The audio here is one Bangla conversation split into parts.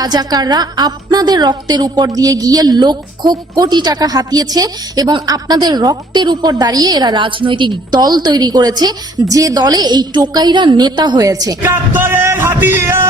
রাজাকাররা আপনাদের রক্তের উপর দিয়ে গিয়ে লক্ষ কোটি টাকা হাতিয়েছে এবং আপনাদের রক্তের উপর দাঁড়িয়ে এরা রাজনৈতিক দল তৈরি করেছে। যে দলে এই টোকাইরা নেতা হয়েছে। হাতিয়ার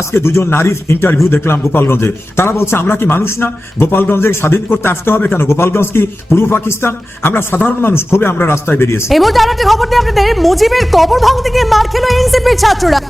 আজকে দুজন নারীর ইন্টারভিউ দেখলাম গোপালগঞ্জে। তারা বলছে আমরা কি মানুষ না? গোপালগঞ্জে স্বাধীন করতে আসতে হবে কেন? গোপালগঞ্জ কি পূর্ব পাকিস্তান? আমরা সাধারণ মানুষ খুবই আমরা রাস্তায় বেরিয়েছি। মুহূর্তে আরও একটি খবর দিয়ে আপনাদের মুজিবের কবর ভাঙতে গিয়ে মার খেলো এনসিপির ছাত্ররা।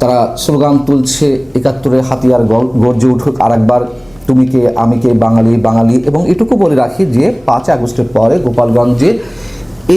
তারা স্লোগান তুলছে একাত্তরের হাতিয়ার গর্জে উঠুক আরেকবার। তুমি কে আমি কে বাঙালি বাঙালি। এবং এটুকু বলে রাখি যে পাঁচ আগস্টের পরে গোপালগঞ্জে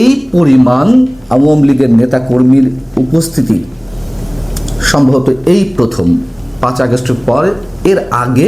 এই পরিমাণ আওয়ামী লীগের নেতা কর্মীর উপস্থিতি সম্ভবত এই প্রথম আগস্টের পর, এর আগে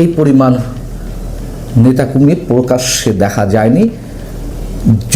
এই পরিমাণ নেতাকর্মী প্রকাশ্যে দেখা যায়নি।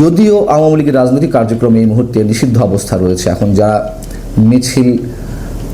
যদিও আওয়ামী লীগের রাজনৈতিক কার্যক্রম এই মুহূর্তে নিষিদ্ধ অবস্থা রয়েছে। এখন যারা মিছিল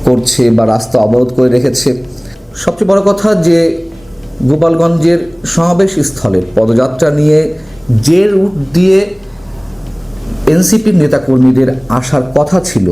করছে বা রাস্তা অবরোধ করে রেখেছে, সবচেয়ে বড় কথা যে গোপালগঞ্জের সমাবেশ স্থলে পদযাত্রা নিয়ে যে রুট দিয়ে এনসিপির নেতাকর্মীদের আসার কথা ছিল।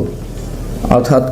অর্থাৎ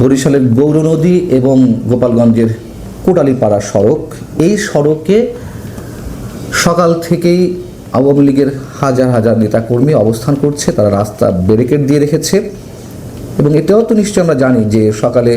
বরিশালের গৌর নদী এবং গোপালগঞ্জের কোটালীপাড়া সড়ক। এই সড়কে সকাল থেকেই আওয়ামী লীগের হাজার হাজার নেতাকর্মী অবস্থান করছে, তারা রাস্তা ব্যারিকেড দিয়ে রেখেছে। এবং এটাও তো নিশ্চয়ই আমরা জানি যে সকালে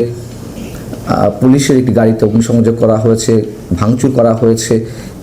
পুলিশের একটি গাড়িতে অগ্নিসংযোগ করা হয়েছে, ভাঙচুর করা হয়েছে,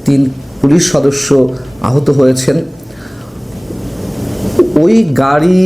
তিন পুলিশ সদস্য আহত হয়েছেন। ওই গাড়ি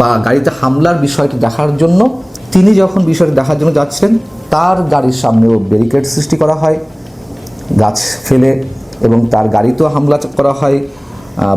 বা গাড়িতে হামলার বিষয়টি দেখার জন্য তিনি যখন বিষয়টি দেখার জন্য যাচ্ছেন, তার গাড়ির সামনেও ব্যারিকেড সৃষ্টি করা হয়, গাছ ফেলে এবং তার গাড়িতেও হামলা করা হয়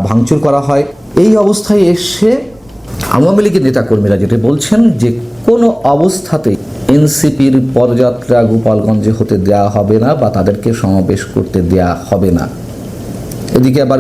ভাঙচুর করা হয়। এই অবস্থায় এসে আওয়ামী লীগের নেতাকর্মীরা যেটা বলছেন যে, কোনো অবস্থাতেই এনসিপির পদযাত্রা গোপালগঞ্জে হতে দেওয়া হবে না বা তাদেরকে সমাবেশ করতে দেওয়া হবে না। এদিকে আবার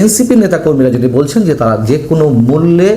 এনসিপি নেতাকর্মীরা যেটি বলছেন যে, তারা যে কোনো মূল্যে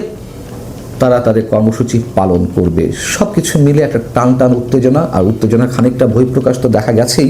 তারা তাদের কর্মসূচি পালন করবে। সব কিছু মিলে একটা টান টান উত্তেজনা, আর উত্তেজনা খানিকটা বহিঃপ্রকাশ তো দেখা গেছেই।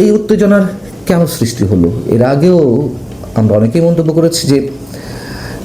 এই উত্তেজনার কেন সৃষ্টি হলো? এর আগেও আমরা অনেকেই মন্তব্য করেছি যে,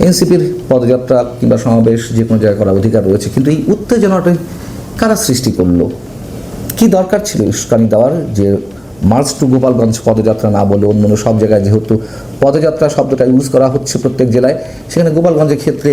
এনসিপির পদযাত্রা কিংবা সমাবেশ যে কোনো জায়গায় করার অধিকার রয়েছে, কিন্তু এই উত্তেজনাটা কারা সৃষ্টি করল? কি দরকার ছিল উস্কানি দেওয়ার? যে মার্চ টু গোপালগঞ্জ পদযাত্রা না বলে অন্য সব জায়গায় যেহেতু পদযাত্রা শব্দটা ইউজ করা হচ্ছে প্রত্যেক জেলায়, সেখানে গোপালগঞ্জের ক্ষেত্রে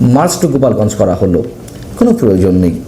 মার্চ টু গোপালগঞ্জ করা হলো। কোনো প্রয়োজন নেই।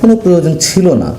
কোনো প্রয়োজন ছিল না।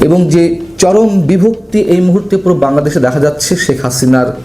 এবং যে চরম বিভক্তি এই মুহূর্তে পুরো বাংলাদেশে দেখা যাচ্ছে, শেখ হাসিনার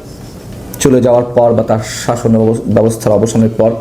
চলে যাওয়ার পর বা তার শাসন ব্যব- ব্যবস্থার অবসানের পর,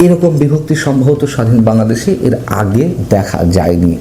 এরকম বিভক্তি সম্ভবত স্বাধীন বাংলাদেশে এর আগে দেখা যায়নি।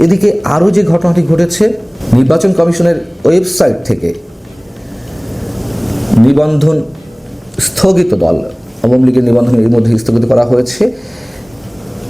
এদিকে আরও যে ঘটনাটি ঘটেছে, নির্বাচন কমিশনের ওয়েবসাইট থেকে নিবন্ধন স্থগিত দল। আওয়ামী লীগের নিবন্ধন এর মধ্যে স্থগিত করা হয়েছে।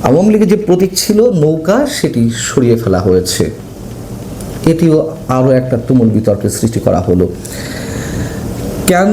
আওয়ামী লীগের যে প্রতীক ছিল নৌকা, সেটি সরিয়ে ফেলা হয়েছে। এটিও আরও একটা তুমুল বিতর্কের সৃষ্টি করা হলো। কেন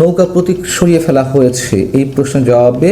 নৌকা প্রতীক সরিয়ে ফেলা হয়েছে? এই প্রশ্নের জবাবে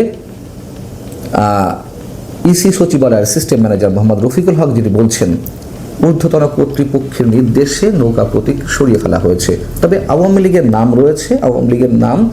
ইসি সচিবালয়ের সিস্টেম ম্যানেজার মোহাম্মদ রফিকুল হক যেটি বলছেন ঊর্ধ্বতন কর্তৃপক্ষের নির্দেশে নৌকা প্রতীক সরিয়ে ফেলা হয়েছে। তবে আওয়ামী লীগের নাম রয়েছে আওয়ামী লীগের নাম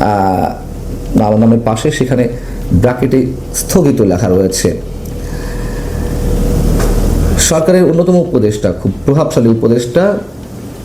আহ, নামের পাশে সেখানে ব্র্যাকেটে স্থগিত লেখা রয়েছে। সরকারের অন্যতম উপদেষ্টা খুব প্রভাবশালী উপদেষ্টা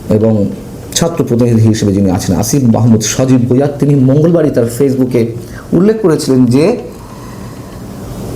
এবং ছাত্র প্রতিনিধি হিসেবে যিনি আছেন আসিফ মাহমুদ সজীব ভুইয়া তিনি মঙ্গলবারই তার ফেসবুকে উল্লেখ করেছিলেন যে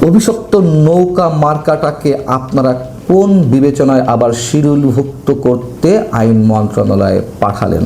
অভিশপ্ত নৌকা মার্কাটাকে আপনারা কোন বিবেচনায় আবার শিডিউলভুক্ত করতে আইন মন্ত্রণালয়ে পাঠালেন?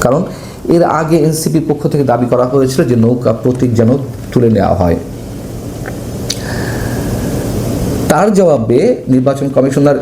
কারণ এর আগে এনসিপির পক্ষ থেকে দাবি করা হয়েছিল যে নৌকা প্রতীক যেন তুলে নেওয়া হয়। তার জবাবে নির্বাচন কমিশনার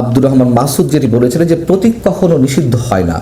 আব্দুর রহমান মাসুদ যেটি বলেছিলেন যে প্রতীক কখনো নিষিদ্ধ হয় না।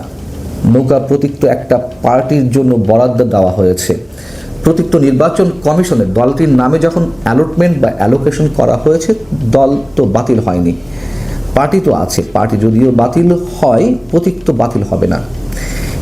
নৌকা প্রতীক তো একটা পার্টির জন্য বরাদ্দ দেওয়া হয়েছে। প্রতীক তো নির্বাচন কমিশনের দলটির নামে যখন অ্যালটমেন্ট বা অ্যালোকেশন করা হয়েছে, দল তো বাতিল হয়নি। পার্টি তো আছে, পার্টি যদিও বাতিল হয় প্রতীক তো বাতিল হবে না।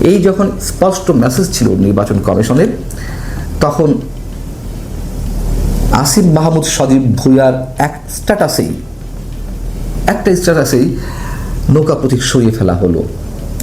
এই যখন স্পষ্ট মেসেজ ছিল নির্বাচন কমিশনের, তখন আসিফ মাহমুদ সজীব ভুইয়ার এক স্ট্যাটাসেই একটা স্ট্যাটাসেই নৌকা প্রতীক সরিয়ে ফেলা হলো।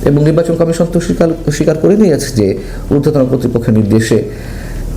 এবং নির্বাচন কমিশন তো স্বীকার স্বীকার করে নিয়েছে যে ঊর্ধ্বতন কর্তৃপক্ষের নির্দেশে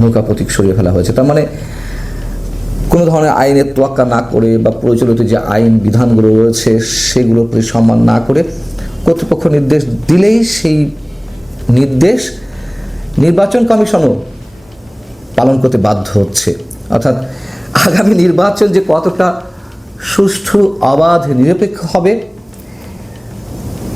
নৌকা প্রতীক সরিয়ে ফেলা হয়েছে। তার মানে কোনো ধরনের আইনের তোয়াক্কা না করে বা প্রচলিত যে আইন বিধানগুলো রয়েছে সেগুলোর প্রতি সম্মান না করে কর্তৃপক্ষ নির্দেশ দিলেই সেই নির্দেশ নির্বাচন কমিশনও পালন করতে বাধ্য হচ্ছে। অর্থাৎ আগামী নির্বাচন যে কতটা সুষ্ঠু, অবাধ, নিরপেক্ষ হবে,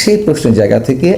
সেই প্রশ্নের জায়গা থেকে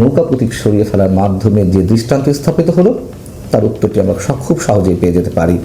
নৌকা প্রতীক সরিয়ে ফেলার মাধ্যমে যে দৃষ্টান্ত স্থাপিত হলো, তার উত্তরটি আমরা খুব সহজেই পেয়ে যেতে পারি।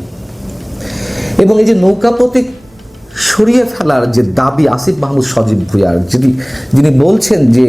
এবং এই যে নৌকা প্রতীক সরিয়ে ফেলার যে দাবি আসিফ মাহমুদ সজীব ভুইয়ার, যিনি যিনি বলছেন যে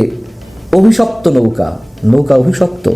অভিশপ্ত নৌকা নৌকা অভিশপ্ত।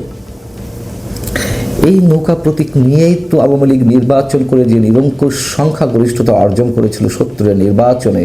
এই নৌকা প্রতীক নিয়েই তো আওয়ামী লীগ নির্বাচন করে যে নিরঙ্কুশ সংখ্যাগরিষ্ঠতা অর্জন করেছিল সত্তরের নির্বাচনে,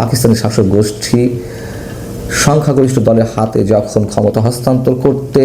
পাকিস্তানের শাসক গোষ্ঠী সংখ্যাগরিষ্ঠ দলের হাতে যখন ক্ষমতা হস্তান্তর করতে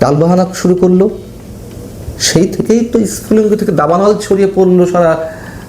টালবাহানা শুরু করল, সেই থেকেই তো স্ফুলিঙ্গ থেকে দাবানল ছড়িয়ে পড়ল সারা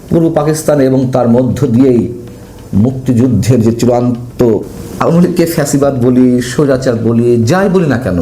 পূর্ব পাকিস্তানে এবং তার মধ্য দিয়েই মুক্তিযুদ্ধের যে চূড়ান্ত আওয়ামী লীগকে ফ্যাসিবাদ বলি, স্বৈরাচার বলি, যাই বলি না কেন,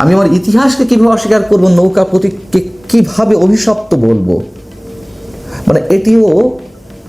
আমি আমার ইতিহাসকে কীভাবে অস্বীকার করব নৌকা প্রতীককে কীভাবে অভিশপ্ত বলব? মানে এটিও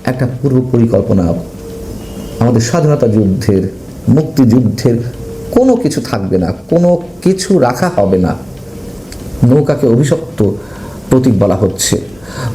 একটা পূর্ব পরিকল্পনা আমাদের স্বাধীনতা যুদ্ধের, মুক্তিযুদ্ধের কোনো কিছু থাকবে না, কোনো কিছু রাখা হবে না। নৌকাকে অভিশপ্ত প্রতীক বলা হচ্ছে।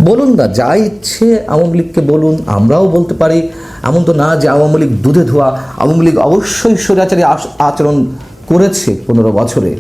বলুন না, যা ইচ্ছে আওয়ামী লীগকে বলুন, আমরাও বলতে পারি। এমন তো না যে আওয়ামী লীগ দুধে ধোয়া, আওয়ামী লীগ অবশ্যই স্বৈরাচারী আচ- আচরণ করেছে পনেরো বছরে।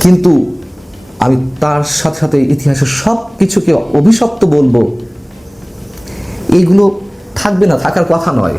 কিন্তু আমি তার সাথে সাথে ইতিহাসের সব কিছুকে অভিশপ্ত বলব। এইগুলো থাকবে না, থাকার কথা নয়।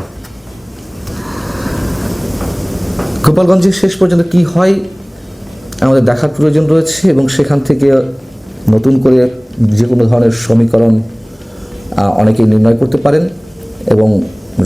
গোপালগঞ্জে শেষ পর্যন্ত কি হয়, আমাদের দেখার প্রয়োজন রয়েছে এবং সেখান থেকে নতুন করে যে কোনো ধরনের সমীকরণ অনেকে অনেকেই নির্ণয় করতে পারেন এবং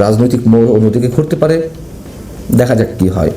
রাজনৈতিক মোড় অন্যদিকে ঘুরতে পারে। দেখা যাক কি হয়।